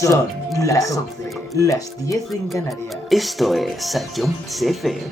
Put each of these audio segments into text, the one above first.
Son las 11, las 10 en Canarias. Esto es Sayom FM.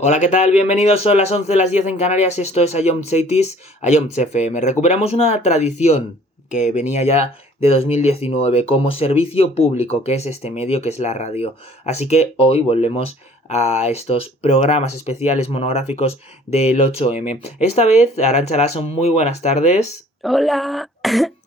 Hola, ¿qué tal? Bienvenidos, son las 11, las 10 en Canarias, esto es Ayom Chaitis, Ayom FM. Recuperamos una tradición que venía ya de 2019 como servicio público, que es este medio, que es la radio. Así que hoy volvemos a estos programas especiales monográficos del 8M. Esta vez, Arancha Lasso, muy buenas tardes. Hola.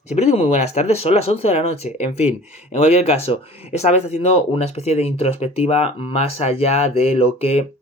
Siempre digo muy buenas tardes, son las 11 de la noche. En fin, en cualquier caso, esta vez haciendo una especie de introspectiva más allá de lo que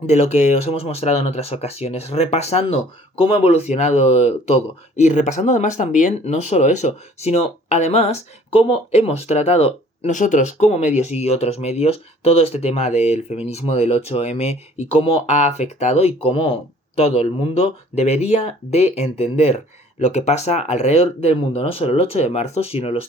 de lo que os hemos mostrado en otras ocasiones, repasando cómo ha evolucionado todo y repasando además también no solo eso, sino además cómo hemos tratado nosotros como medios y otros medios todo este tema del feminismo del 8M y cómo ha afectado y cómo todo el mundo debería de entender lo que pasa alrededor del mundo, no solo el 8 de marzo, sino los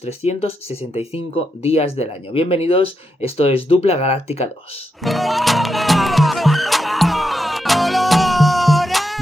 365 días del año. Bienvenidos, esto es Dupla Galáctica 2.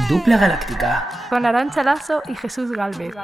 Dupla Galáctica. Con Arancha Lazo y Jesús Galvez.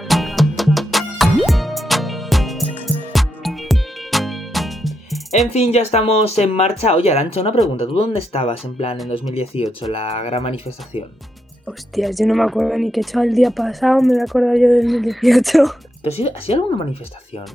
En fin, ya estamos en marcha. Oye, Arancha, una pregunta. ¿Tú dónde estabas en plan en 2018, la gran manifestación? Hostias, yo no me acuerdo ni qué he hecho el día pasado, me voy a acordar yo del 2018. ¿Pero si ha sido alguna manifestación?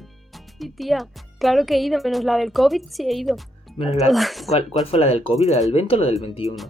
Sí, tía, claro que he ido, menos la del COVID, sí he ido. Menos la- ¿cuál, cuál fue la del COVID? ¿La del 20 o la del 21?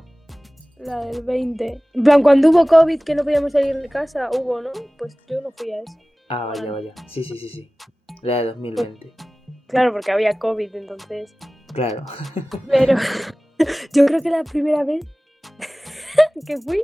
La del 20. En plan, cuando hubo COVID que no podíamos salir de casa, hubo, ¿no? Pues yo no fui a eso. Ah, vaya, vaya. Sí, sí, sí, sí. La de 2020. Claro, porque había COVID, entonces. Claro. Pero yo creo que la primera vez que fui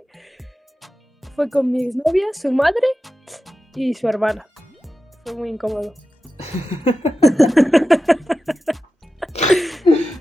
fue con mi exnovia, su madre y su hermana. Fue muy incómodo.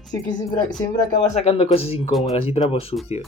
Sí que siempre, siempre acaba sacando cosas incómodas y trapos sucios.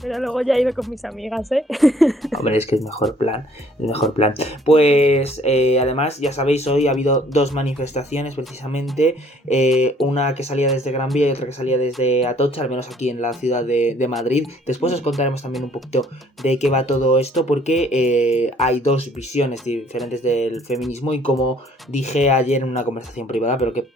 Pero luego ya ido con mis amigas, ¿eh? Hombre, es que es mejor plan, el mejor plan. Pues eh, además, ya sabéis, hoy ha habido dos manifestaciones precisamente, eh, una que salía desde Gran Vía y otra que salía desde Atocha, al menos aquí en la ciudad de, Madrid. Después os contaremos también un poquito de qué va todo esto, porque eh, hay dos visiones diferentes del feminismo y como dije ayer en una conversación privada, pero que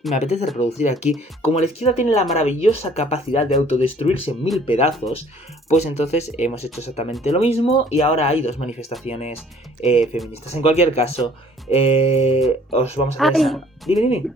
me apetece reproducir aquí, como la izquierda tiene la maravillosa capacidad de autodestruirse en mil pedazos, pues entonces hemos hecho exactamente lo mismo y ahora hay dos manifestaciones eh, feministas. En cualquier caso, eh, os vamos a esa- Dime, dime.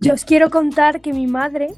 Yo os quiero contar que mi madre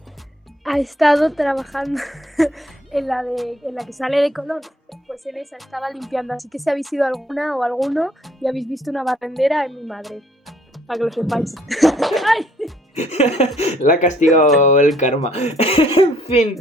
ha estado trabajando en la, de, en la que sale de Colón. Pues en esa estaba limpiando. Así que si habéis ido alguna o alguno y habéis visto una barrendera, es mi madre. Para que lo sepáis. ¡Ay! La ha castigado el karma. en fin,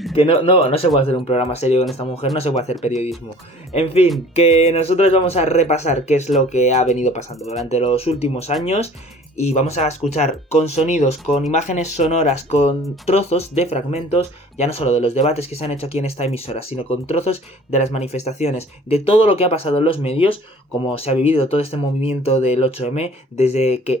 que no, no, se puede hacer un programa serio con esta mujer, no se puede hacer periodismo. En fin, que nosotros vamos a repasar qué es lo que ha venido pasando durante los últimos años y vamos a escuchar con sonidos, con imágenes sonoras, con trozos de fragmentos, ya no solo de los debates que se han hecho aquí en esta emisora, sino con trozos de las manifestaciones, de todo lo que ha pasado en los medios, como se ha vivido todo este movimiento del 8M desde que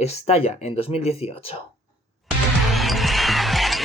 estalla en 2018.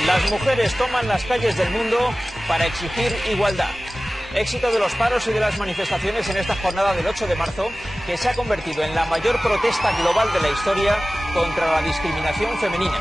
Las mujeres toman las calles del mundo para exigir igualdad. Éxito de los paros y de las manifestaciones en esta jornada del 8 de marzo, que se ha convertido en la mayor protesta global de la historia contra la discriminación femenina.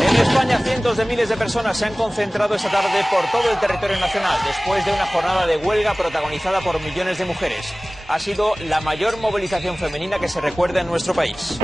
En España, cientos de miles de personas se han concentrado esta tarde por todo el territorio nacional después de una jornada de huelga protagonizada por millones de mujeres. Ha sido la mayor movilización femenina que se recuerda en nuestro país.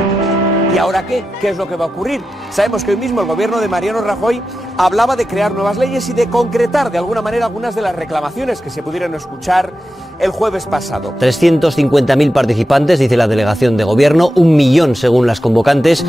¿Y ahora qué? ¿Qué es lo que va a ocurrir? Sabemos que hoy mismo el gobierno de Mariano Rajoy hablaba de crear nuevas leyes y de concretar de alguna manera algunas de las reclamaciones que se pudieron escuchar el jueves pasado. 350.000 participantes, dice la delegación de gobierno, un millón según las convocantes.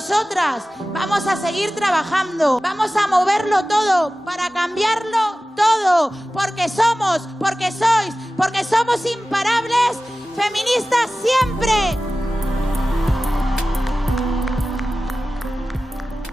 Nosotras. Vamos a seguir trabajando, vamos a moverlo todo, para cambiarlo todo, porque somos, porque sois, porque somos imparables, feministas siempre.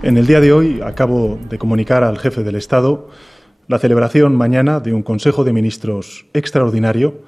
En el día de hoy acabo de comunicar al jefe del Estado la celebración mañana de un Consejo de Ministros extraordinario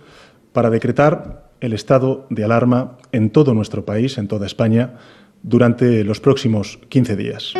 para decretar el estado de alarma en todo nuestro país, en toda España, durante los próximos 15 días.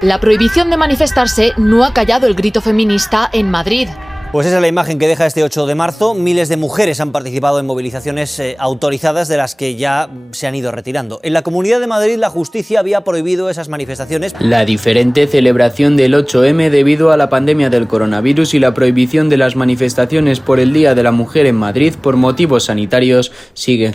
La prohibición de manifestarse no ha callado el grito feminista en Madrid. Pues esa es la imagen que deja este 8 de marzo. Miles de mujeres han participado en movilizaciones eh, autorizadas de las que ya se han ido retirando. En la Comunidad de Madrid la justicia había prohibido esas manifestaciones. La diferente celebración del 8M debido a la pandemia del coronavirus y la prohibición de las manifestaciones por el Día de la Mujer en Madrid por motivos sanitarios siguen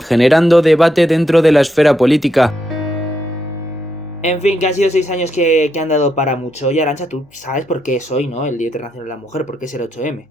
generando debate dentro de la esfera política. En fin, que han sido seis años que, han dado para mucho. Y Arancha, tú sabes por qué es hoy, ¿no? El Día Internacional de la Mujer, por qué es el 8M.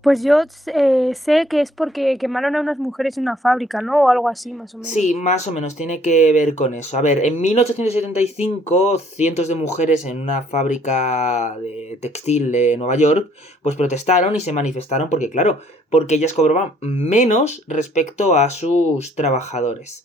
Pues yo eh, sé que es porque quemaron a unas mujeres en una fábrica, ¿no? O algo así, más o menos. Sí, más o menos, tiene que ver con eso. A ver, en 1875, cientos de mujeres en una fábrica de textil de Nueva York, pues protestaron y se manifestaron porque, claro, porque ellas cobraban menos respecto a sus trabajadores.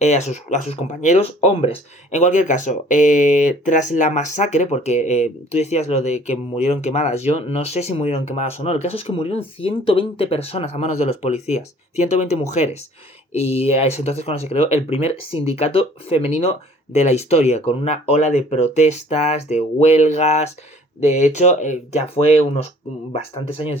Eh, a, sus, compañeros hombres. En cualquier caso, eh, tras la masacre, porque eh, tú decías lo de que murieron quemadas, yo no sé si murieron quemadas o no, el caso es que murieron 120 personas a manos de los policías, 120 mujeres. Y es entonces cuando se creó el primer sindicato femenino de la historia, con una ola de protestas, de huelgas. De hecho, ya fue unos bastantes años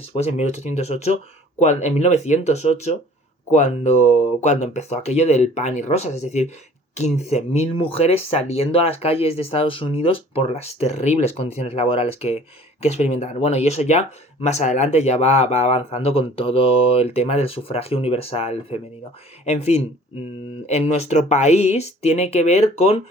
después, en 1808, cuando, en 1908, cuando, cuando empezó aquello del pan y rosas, es decir, 15.000 mujeres saliendo a las calles de Estados Unidos por las terribles condiciones laborales que, que experimentaron. Bueno, y eso ya más adelante ya va, va, avanzando con todo el tema del sufragio universal femenino. En fin, mm, en nuestro país tiene que ver con,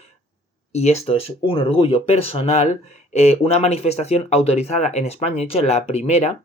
y esto es un orgullo personal, eh, una manifestación autorizada en España, hecho la primera,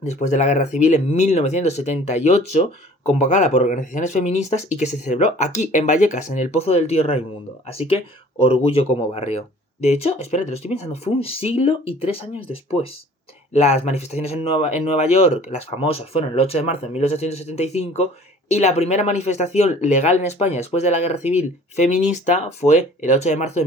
después de la guerra civil en 1978, convocada por organizaciones feministas y que se celebró aquí, en Vallecas, en el Pozo del Tío Raimundo. Así que, orgullo como barrio. De hecho, espérate, lo estoy pensando, fue un siglo y tres años después. Las manifestaciones en Nueva, en Nueva York, las famosas, fueron el 8 de marzo de 1875 y la primera manifestación legal en España después de la guerra civil feminista fue el 8 de marzo de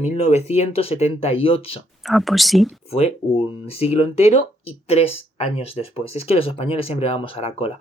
1978. Ah, pues sí. Fue un siglo entero y tres años después. Es que los españoles siempre vamos a la cola.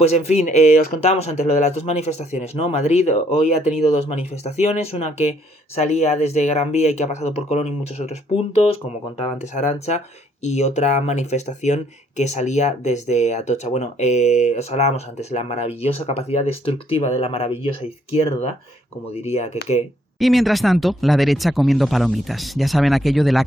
Pues en fin, eh, os contábamos antes lo de las dos manifestaciones, ¿no? Madrid hoy ha tenido dos manifestaciones, una que salía desde Gran Vía y que ha pasado por Colón y muchos otros puntos, como contaba antes Arancha, y otra manifestación que salía desde Atocha. Bueno, eh, os hablábamos antes, la maravillosa capacidad destructiva de la maravillosa izquierda, como diría que y mientras tanto, la derecha comiendo palomitas. Ya saben aquello de la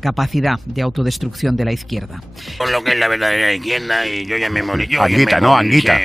capacidad de autodestrucción de la izquierda. Con lo que es la verdadera izquierda y yo ya me morí. anguita, no, anguita,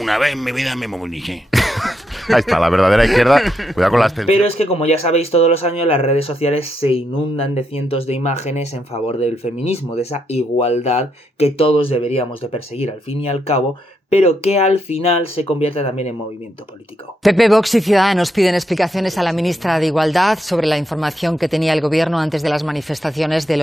Una vez en mi vida me movilicé. Ahí está, la verdadera izquierda. Cuidado con las Pero es que, como ya sabéis, todos los años las redes sociales se inundan de cientos de imágenes en favor del feminismo, de esa igualdad que todos deberíamos de perseguir al fin y al cabo, pero que al final se convierte también en movimiento político. PP, Vox y Ciudadanos piden explicaciones a la ministra de Igualdad sobre la información que tenía el gobierno antes de las manifestaciones del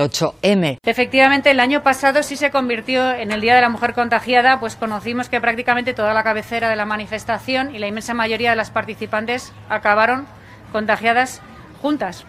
8M. Efectivamente, el año pasado sí se convirtió en el Día de la Mujer Contagiada, pues conocimos que prácticamente toda la cabecera de la manifestación y la inmensa mayoría de las participantes acabaron contagiadas juntas.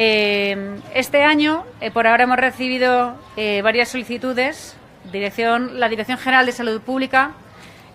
Eh, este año, eh, por ahora hemos recibido eh, varias solicitudes. Dirección, la Dirección General de Salud Pública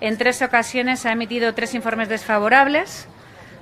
en tres ocasiones ha emitido tres informes desfavorables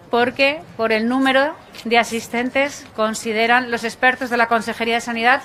porque por el número de asistentes consideran los expertos de la Consejería de Sanidad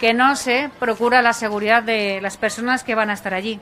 que no se procura la seguridad de las personas que van a estar allí.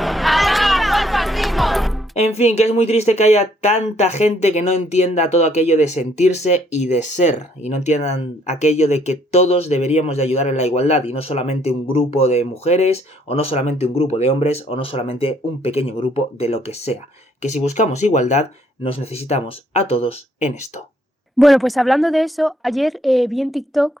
En fin, que es muy triste que haya tanta gente que no entienda todo aquello de sentirse y de ser, y no entiendan aquello de que todos deberíamos de ayudar en la igualdad, y no solamente un grupo de mujeres, o no solamente un grupo de hombres, o no solamente un pequeño grupo de lo que sea. Que si buscamos igualdad, nos necesitamos a todos en esto. Bueno, pues hablando de eso, ayer eh, vi en TikTok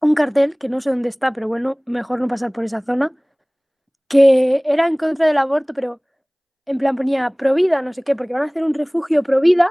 un cartel, que no sé dónde está, pero bueno, mejor no pasar por esa zona, que era en contra del aborto, pero en plan ponía Provida, no sé qué, porque van a hacer un refugio Provida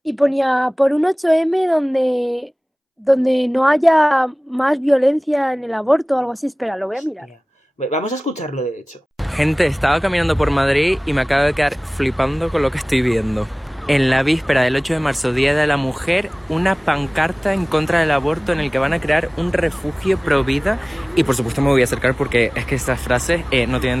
y ponía por un 8M donde, donde no haya más violencia en el aborto o algo así. Espera, lo voy a mirar. Vamos a escucharlo, de hecho. Gente, estaba caminando por Madrid y me acabo de quedar flipando con lo que estoy viendo. en la víspera del 8 de marzo, Día de la Mujer, una pancarta en contra del aborto en el que van a crear un refugio pro vida. Y por supuesto me voy a acercar porque es que estas frases eh, no tienen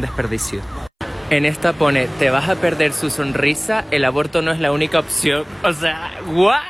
desperdicio. En esta pone, te vas a perder su sonrisa, el aborto no es la única opción. O sea, ¿what?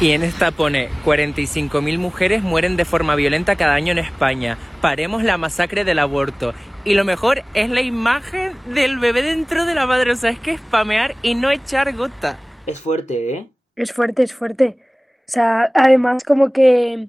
Y en esta pone, 45.000 mujeres mueren de forma violenta cada año en España. Paremos la masacre del aborto. Y lo mejor es la imagen del bebé dentro de la madre. O sea, es que spamear y no echar gota. Es fuerte, ¿eh? Es fuerte, es fuerte. O sea, además como que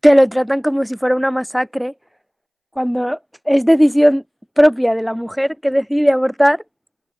te lo tratan como si fuera una masacre, cuando es decisión propia de la mujer que decide abortar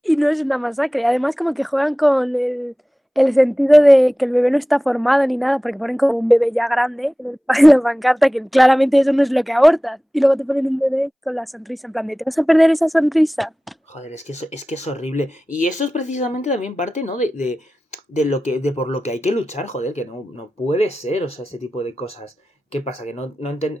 y no es una masacre. Además como que juegan con el, el sentido de que el bebé no está formado ni nada, porque ponen como un bebé ya grande en, el, en la pancarta, que claramente eso no es lo que abortas. Y luego te ponen un bebé con la sonrisa, en plan de, ¿te vas a perder esa sonrisa? Joder, es que es, es que es horrible. Y eso es precisamente también parte, ¿no? De, de, de lo que, de por lo que hay que luchar, joder, que no, no puede ser, o sea, este tipo de cosas. ¿Qué pasa? Que no, no enten-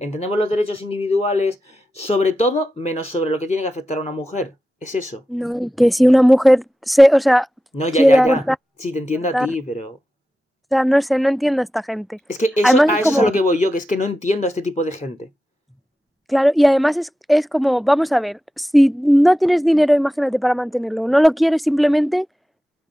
entendemos los derechos individuales, sobre todo, menos sobre lo que tiene que afectar a una mujer. Es eso. No, que si una mujer se, o sea, No, ya, ya, ya. Sí, te entiendo a ti, pero. o sea, no sé, no entiendo a esta gente. Es que eso, Además, a es eso es a lo que voy yo, que es que no entiendo a este tipo de gente. Claro, y además es, es como, vamos a ver, si no tienes dinero, imagínate, para mantenerlo, o no lo quieres simplemente,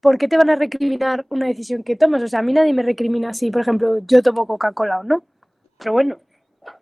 ¿por qué te van a recriminar una decisión que tomas? O sea, a mí nadie me recrimina si, por ejemplo, yo tomo Coca-Cola o no. Pero bueno,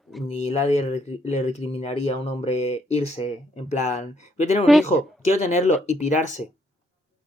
Ni nadie le recriminaría a un hombre irse, en plan, voy a tener un hijo, quiero tenerlo y pirarse.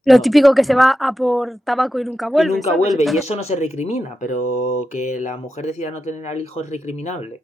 lo típico que se va a por tabaco y nunca vuelve. y nunca ¿sabes? vuelve, y eso no se recrimina, pero que la mujer decida no tener al hijo es recriminable.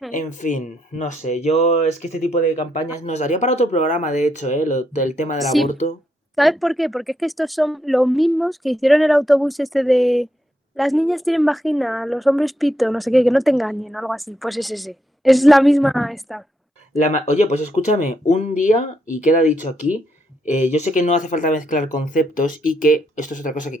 Mm. En fin, no sé, yo es que este tipo de campañas nos daría para otro programa, de hecho, ¿eh? Lo, del tema del Sí. aborto. ¿Sabes por qué? Porque es que estos son los mismos que hicieron el autobús este de las niñas tienen vagina, los hombres pito, no sé qué, que no te engañen, algo así. Pues es ese. Es la misma esta. La Oye, pues escúchame, un día, y queda dicho aquí, eh, yo sé que no hace falta mezclar conceptos y que esto es otra cosa que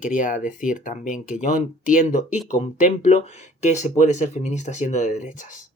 quería decir también, que yo entiendo y contemplo que se puede ser feminista siendo de derechas.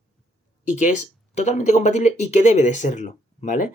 Y que es totalmente compatible y que debe de serlo, ¿vale?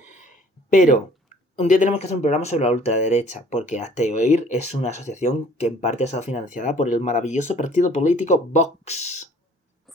Pero un día tenemos que hacer un programa sobre la ultraderecha, porque Oír es una asociación que en parte ha estado financiada por el maravilloso partido político Vox.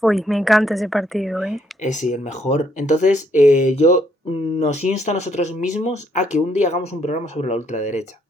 Uy, me encanta ese partido, ¿eh? Eh, sí, el mejor. Entonces, eh, yo nos insto a nosotros mismos a que un día hagamos un programa sobre la ultraderecha.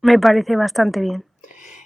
Me parece bastante bien.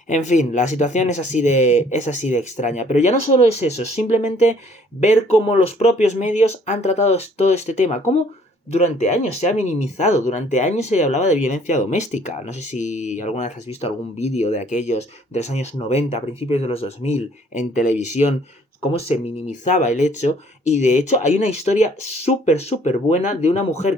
En fin, la situación es así de. es así de extraña. Pero ya no solo es eso, es simplemente ver cómo los propios medios han tratado todo este tema. Cómo durante años se ha minimizado. Durante años se hablaba de violencia doméstica. No sé si alguna vez has visto algún vídeo de aquellos de los años 90, principios de los 2000, en televisión. Cómo se minimizaba el hecho. Y de hecho, hay una historia súper, súper buena de una mujer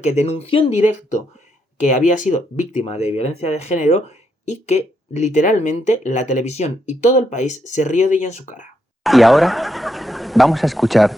que denunció en directo que había sido víctima de violencia de género y que literalmente la televisión y todo el país se rió de ella en su cara. Y ahora vamos a escuchar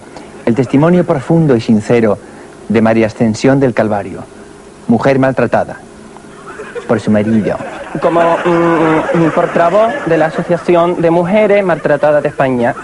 el testimonio profundo y sincero de María Ascensión del Calvario, mujer maltratada por su marido. como mm, portavoz de la Asociación de Mujeres Maltratadas de España.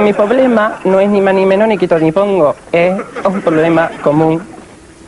Mi problema no es ni más ni menos ni quito ni pongo, es un problema común,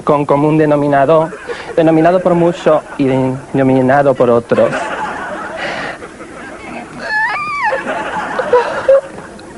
con común denominador, denominado por muchos y denominado por otros.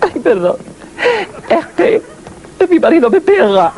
Ay, perdón. Es que mi marido me pega.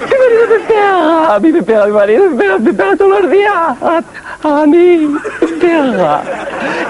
Mi marido me pega. A mí me pega mi marido, me pega, me pega todos los días. A, a mí me pega.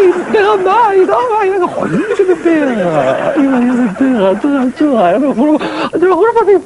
Y me pega más y no, y me joder, que me pega. Mi marido me pega, toda la chuga. Te lo juro, te lo juro por mis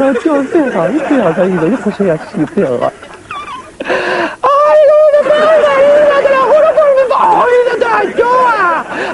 la chuga me pega, me pega, marido. Yo que soy así, me pega. ¡Ay, no me pega marido! ¡Te lo juro por mi ¡Ay, de la chuga!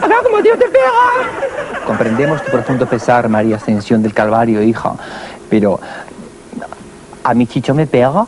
Acá como Dios te pega. Comprendemos tu profundo pesar, María Ascensión del Calvario, hija, pero ¿a mi chicho me pega?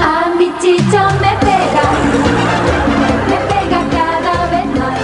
A mi chicho me pega, me pega cada vez más.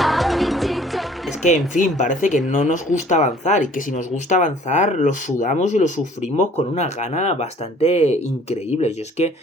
A mi chicho. Es que, en fin, parece que no nos gusta avanzar y que si nos gusta avanzar lo sudamos y lo sufrimos con una gana bastante increíble. Yo es que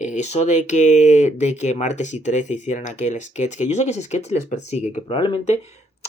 eso de que, de que martes y 13 hicieran aquel sketch, que yo sé que ese sketch les persigue, que probablemente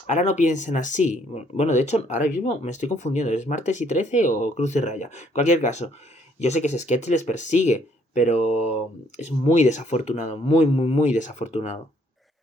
ahora no piensen así. Bueno, de hecho, ahora mismo me estoy confundiendo, ¿es martes y 13 o cruz y raya? Cualquier caso, yo sé que ese sketch les persigue, pero es muy desafortunado, muy, muy, muy desafortunado.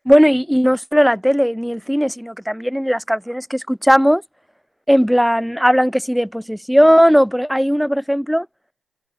Bueno, y, no solo la tele ni el cine, sino que también en las canciones que escuchamos, en plan, hablan que sí de posesión, o hay una, por ejemplo,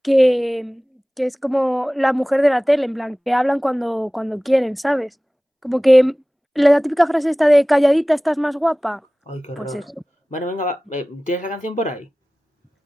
que, que es como la mujer de la tele, en plan, que hablan cuando, cuando quieren, ¿sabes? Como que la típica frase esta de calladita estás más guapa. Ay, qué Pues eso. Bueno, venga, va, ¿tienes la canción por ahí?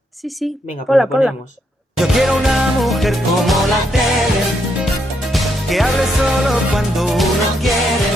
Sí, sí. Venga, pues la ponemos. Yo quiero una mujer como la tele, que hable solo cuando uno quiere,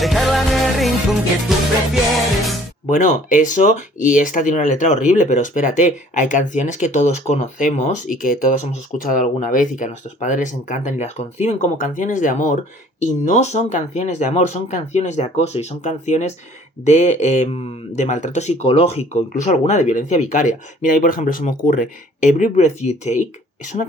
dejarla en el rincón que tú prefieres. Bueno, eso y esta tiene una letra horrible, pero espérate, hay canciones que todos conocemos y que todos hemos escuchado alguna vez y que a nuestros padres encantan y las conciben como canciones de amor y no son canciones de amor, son canciones de acoso y son canciones de, em, de maltrato psicológico, incluso alguna de violencia vicaria. Mira, ahí por ejemplo se me ocurre Every Breath You Take es una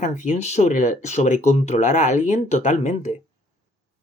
canción sobre, sobre controlar a alguien totalmente.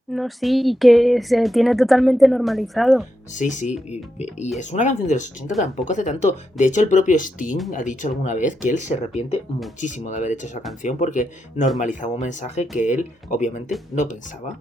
No, sí, y que se tiene totalmente normalizado. Sí, sí, y, y es una canción de los 80 tampoco hace tanto. De hecho, el propio Sting ha dicho alguna vez que él se arrepiente muchísimo de haber hecho esa canción porque normalizaba un mensaje que él, obviamente, no pensaba.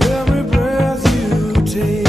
Every breath you take,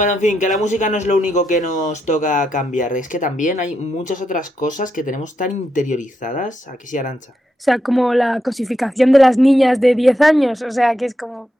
Bueno, en fin, que la música no es lo único que nos toca cambiar, es que también hay muchas otras cosas que tenemos tan interiorizadas. Aquí sí, Arancha. O sea, como la cosificación de las niñas de 10 años, o sea, que es como...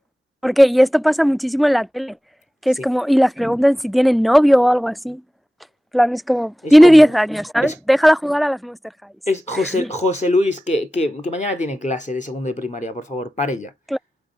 ¿Por qué? Y esto pasa muchísimo en la tele, que es Sí. como... Y las preguntan si tienen novio o algo así. En plan, es como... Es Tiene como- 10 es- años, es- ¿sabes? Déjala jugar a las Monster Highs. Es José, José Luis, que, que, que mañana tiene clase de segundo de primaria, por favor, pare ya.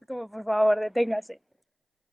Como, por favor, deténgase.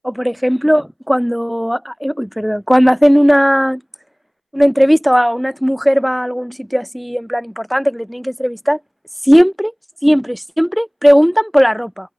O, por ejemplo, cuando... eh, Uy, perdón. Cuando hacen una... Una entrevista o a una mujer va a algún sitio así en plan importante que le tienen que entrevistar, siempre, siempre, siempre preguntan por la ropa.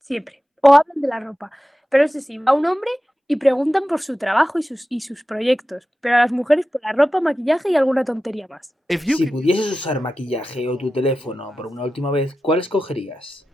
Siempre. O hablan de la ropa. Pero eso sí, va un hombre y preguntan por su trabajo y sus, y sus proyectos. Pero a las mujeres por la ropa, maquillaje y alguna tontería más. Si pudieses usar maquillaje o tu teléfono por una última vez, ¿cuál escogerías?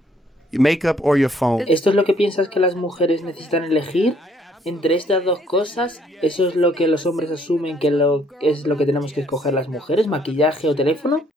Makeup or your phone. ¿Esto es lo que piensas que las mujeres necesitan elegir? Entre estas dos cosas, ¿eso es lo que los hombres asumen que lo, es lo que tenemos que escoger las mujeres? ¿Maquillaje o teléfono?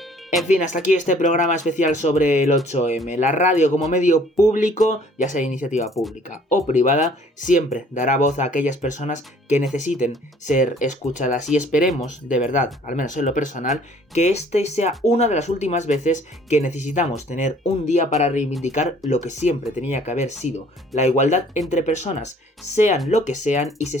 En fin, hasta aquí este programa especial sobre el 8M. La radio como medio público, ya sea iniciativa pública o privada, siempre dará voz a aquellas personas que necesiten ser escuchadas y esperemos, de verdad, al menos en lo personal, que este sea una de las últimas veces que necesitamos tener un día para reivindicar lo que siempre tenía que haber sido, la igualdad entre personas, sean lo que sean y se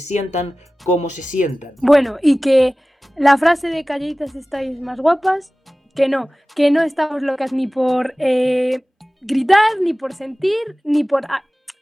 sientan como se sientan. Bueno, y que la frase de calladitas estáis más guapas, que no, que no estamos locas ni por eh, gritar, ni por sentir, ni por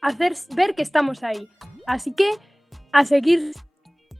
hacer ver que estamos ahí. Así que a seguir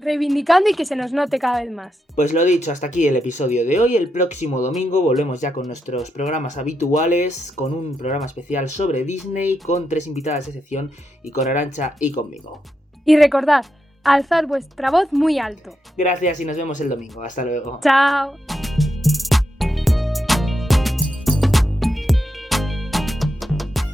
reivindicando y que se nos note cada vez más. Pues lo dicho, hasta aquí el episodio de hoy. El próximo domingo volvemos ya con nuestros programas habituales, con un programa especial sobre Disney, con tres invitadas de sección y con Arancha y conmigo. Y recordad, alzar vuestra voz muy alto. Gracias y nos vemos el domingo. Hasta luego. Chao.